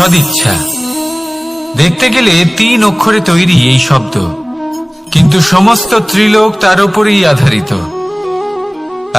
সদিচ্ছা। দেখতে গেলে তিন অক্ষরে তৈরি এই শব্দ, কিন্তু সমস্ত ত্রিলোক তার উপরেই আধারিত।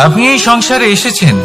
আপনি এই সংসারে এসেছেন,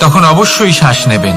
তখন অবশ্যই শ্বাস নেবেন,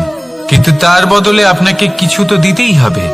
কিন্তু তার বদলে আপনাকে কিছু তো দিতেই হবে।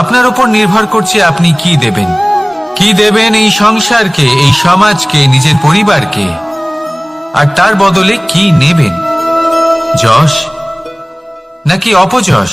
আপনার উপর নির্ভর করছে আপনি কি দেবেন। কি দেবেন এই সংসারকে, এই সমাজকে, নিজের পরিবারকে? আর তার বদলে কি নেবেন? যশ? নাকি অপযশ?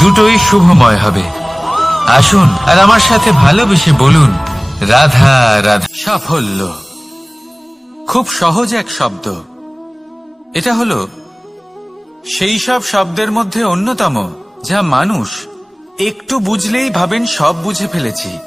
দুটোই শুভময় হবে। আসুন, আর আমার সাথে ভালোবেসে বলুন, রাধা রাধা। সাফল্য। খুব সহজ এক শব্দ। এটা হলো, সেই সব শব্দের মধ্যে অন্যতম, যা মানুষ একটু বুঝলেই ভাবেন সব বুঝে ফেলেছি।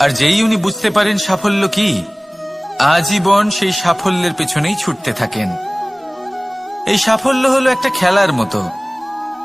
আর যেই উনি বুঝতে পারেন সাফল্য কি, আজীবন সেই সাফল্যের পেছনেই ছুটতে থাকেন। এই সাফল্য হলো একটা খেলার মতো।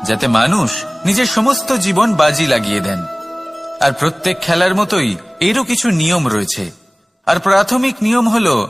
যাতে মানুষ নিজের সমস্ত জীবন বাজি লাগিয়ে দেন। আর প্রত্যেক খেলার মতোই এরও কিছু নিয়ম রয়েছে। আর প্রাথমিক নিয়ম হলো,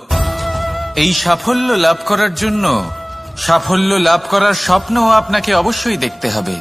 এই সাফল্য লাভ করার জন্য, সাফল্য লাভ করার স্বপ্ন আপনাকে অবশ্যই দেখতে হবে।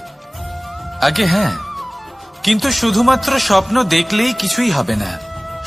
আগে হ্যাঁ কিন্তু শুধুমাত্র স্বপ্ন দেখলেই কিছুই হবে না।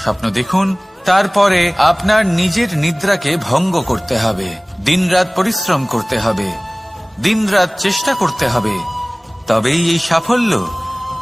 স্বপ্ন দেখুন, তারপরে আপনার নিজের নিদ্রাকে ভঙ্গ করতে হবে। দিনরাত পরিশ্রম করতে হবে। দিনরাত চেষ্টা করতে হবে। তবেই এই সাফল্য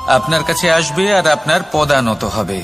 আপনার কাছে আসবে আর আপনার পদানত হবে।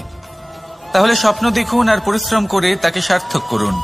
তাহলে স্বপ্ন দেখুন আর পরিশ্রম করে তাকে সার্থক করুন।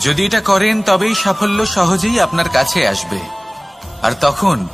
যদি এটা করেন, তবেই সাফল্য সহজেই আপনার কাছে আসবে। আর তখন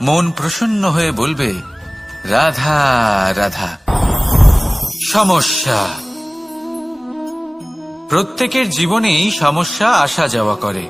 মন প্রসন্ন হয়ে বলবে, রাধা রাধা, সমস্যা। প্রত্যেকের জীবনেই সমস্যা আসা যাওয়া করে।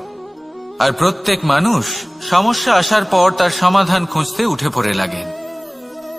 আর প্রত্যেক মানুষ সমস্যা আসার পর তার সমাধান খুঁজতে উঠে পড়ে লাগেন।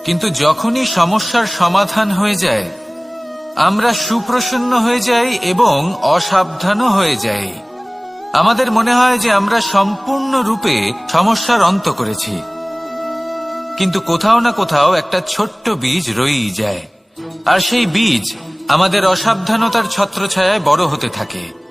কিন্তু যখনই সমস্যার সমাধান হয়ে যায়, আমরা সুপ্রসন্ন হয়ে যাই এবং অসাবধানও হয়ে যাই। আমাদের মনে হয় যে আমরা সম্পূর্ণ রূপে সমস্যার অন্ত করেছি। কিন্তু কোথাও না কোথাও একটা ছোট্ট বীজ রয়েই যায়। আর সেই বীজ আমাদের অসাবধানতার ছত্রছায়ায় বড় হতে থাকে।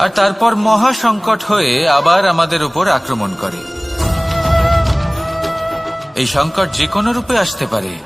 আর তারপর মহা সংকট হয়ে আবার আমাদের উপর আক্রমণ করে। এই সংকট যে কোনো রূপে আসতে পারে।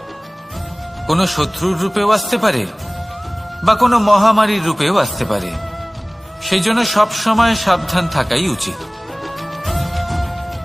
কোনো শত্রুর রূপেও আসতে পারে বা কোনো মহামারীর রূপেও আসতে পারে। সেই জন্য সবসময় সাবধান থাকাই উচিত।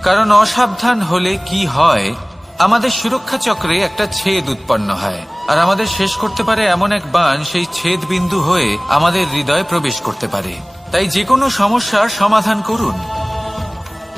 কারণ অসাবধান হলে কি হয়, আমাদের সুরক্ষা চক্রে একটা ছেদ উৎপন্ন হয়। আর আমাদের শেষ করতে পারে এমন এক বান, সেই ছেদ বিন্দু হয়ে আমাদের হৃদয়ে প্রবেশ করতে পারে। তাই যে কোনো সমস্যার সমাধান করুন।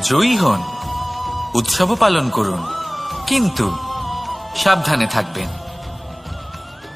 জয়ী হন, উৎসব পালন করুন, কিন্তু সাবধানে থাকবেন।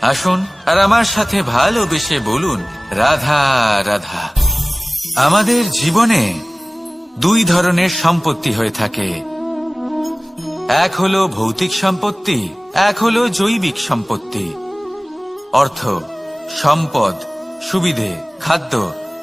আসুন আর আমার সাথে ভালোবেসে বলুন, রাধা রাধা। আমাদের জীবনে দুই ধরনের সম্পত্তি হয়ে থাকে। এক হলো ভৌতিক সম্পত্তি, এক হলো জৈবিক সম্পত্তি। অর্থ, সম্পদ, সুবিধে, খাদ্য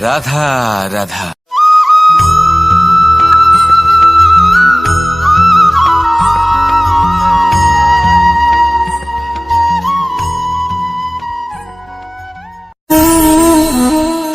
রাধা রাধা।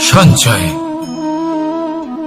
সঞ্চয়।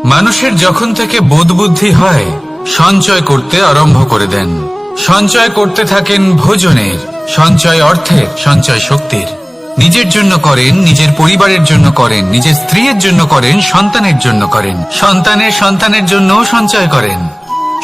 মানুষের যখন থেকে বোধ বুদ্ধি হয়, সঞ্চয় করতে আরম্ভ করে দেন। সঞ্চয় করতে থাকেন ভোজনের, সঞ্চয় অর্থের, সঞ্চয় শক্তির। নিজের জন্য করেন, নিজের পরিবারের জন্য করেন, নিজের স্ত্রীর জন্য করেন, সন্তানের জন্য করেন। সন্তানের সন্তানের জন্য সঞ্চয় করেন।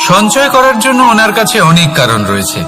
সঞ্চয় করার জন্য ওনার কাছে অনেক কারণ রয়েছে।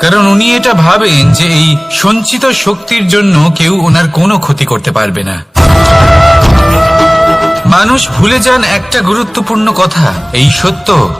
কারণ উনি এটা ভাবেন যে এই সঞ্চিত শক্তির জন্য কেউ ওনার কোনো ক্ষতি করতে পারবে না। মানুষ ভুলে যান একটা গুরুত্বপূর্ণ কথা, এই সত্য।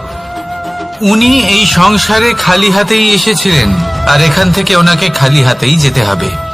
উনি এই সংসারে খালি হাতেই এসেছিলেন, আর এখান থেকে ওনাকে খালি হাতেই যেতে হবে।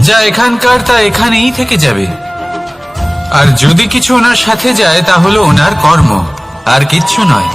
যা এখানকার তা এখানেই থেকে যাবে। আর যদি কিছু ওনার সাথে যায়, তা হলো ওনার কর্ম, আর কিচ্ছু নয়।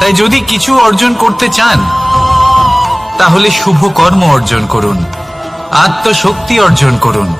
তাই যদি কিছু অর্জন করতে চান, তাহলে শুভ কর্ম অর্জন করুন, আত্মশক্তি অর্জন করুন।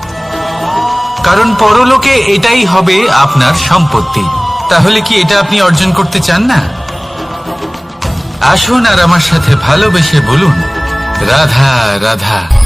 কারণ পরলোকে এটাই হবে আপনার সম্পত্তি। তাহলে কি এটা আপনি অর্জন করতে চান না? আসুন আর আমার সাথে ভালোবেসে বলুন, রাধা রাধা।